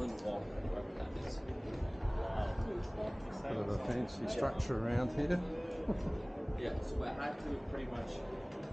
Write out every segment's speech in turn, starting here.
Island Walk, wherever that is. Bit of a fancy structure around here. Yeah, so I had to pretty much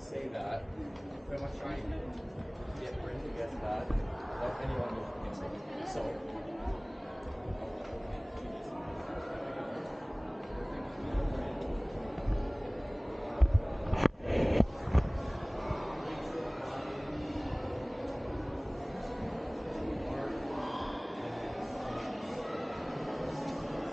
say that, pretty much try and get written against that without anyone against it. So.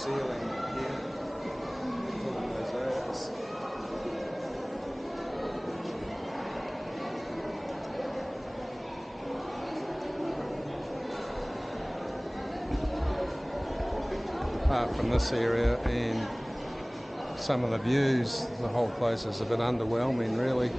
Ceiling here. Apart from this area and some of the views, the whole place is a bit underwhelming really.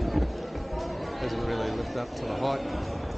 Hasn't really lived up to the hype.